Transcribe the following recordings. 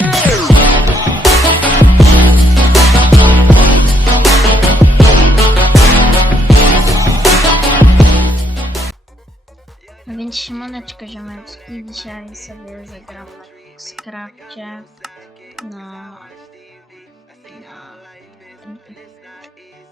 me. No więc siemaneczko ziomeczki, dzisiaj sobie zagram na Scrafcie na...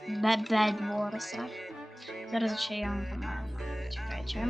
Bed Warsach. Zaraz się ją pomagam, czekajcie.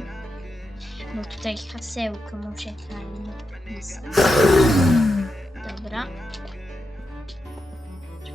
Bo tutaj hasełko muszę tam napisać.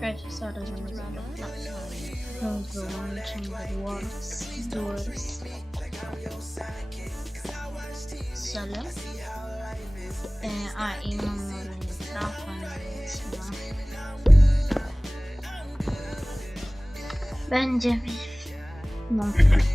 Czekajcie, sorry, że nie zaraz. Wyłączam Wars. Wars. Solo. E, a i mam mikrofon, więc no. Będzie mi no,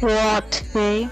łatwiej.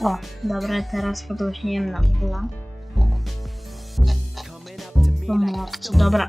O, dobra, teraz podłożyłem na pula. Pomocy, dobra.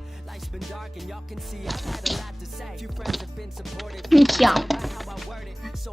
life's been dark and y'all can see I've had a lot to say. Few friends have been supportive. yeah,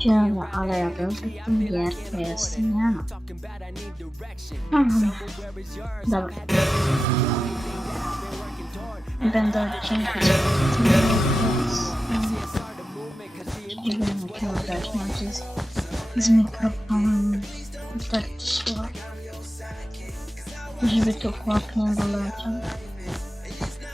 yeah. I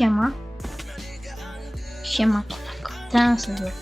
Siema. Siema, kolego. Teraz sobie.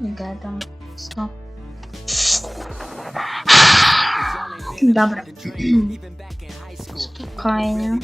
I gadam. Stop. Dobra. Spokojnie.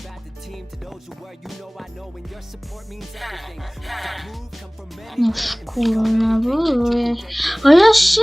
No kurna, byłeś. A ja się.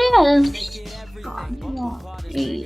No i...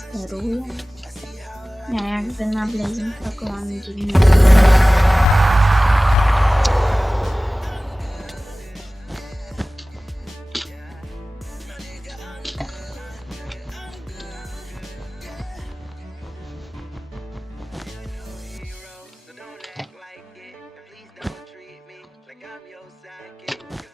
jakby steruje. Ja jakby na Blazing mam dziwnie.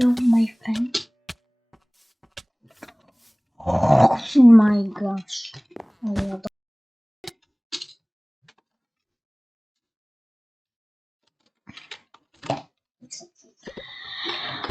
Hello, my friend. Oh my gosh. Allah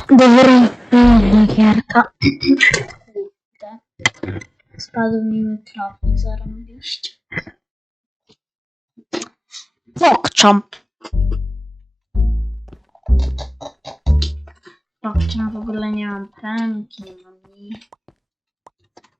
Добрый день, Ярка. Spadł mi mikrofon, zarąbiście. Pokcząp. Pokczam w ogóle nie mam pranki, nie.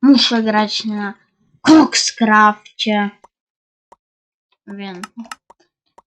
Muszę grać na Coxcrafcie. Wiem.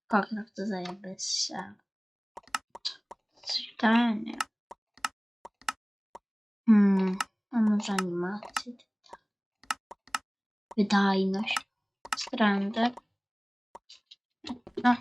Coxcraft to zajebiste. Czytanie. Hmm. A może animacje? Wydajność. Strandek. No.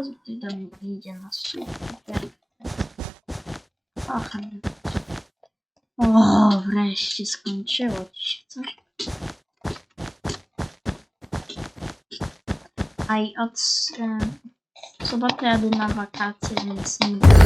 Razu ty do mnie idzie na super. Och, o, wreszcie skończyło ci się coś. A i od e, soboty jadę na wakacje, więc nie będzie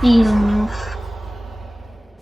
filmów.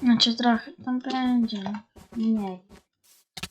Znaczy trochę tam będzie. Mniej.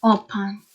O pan.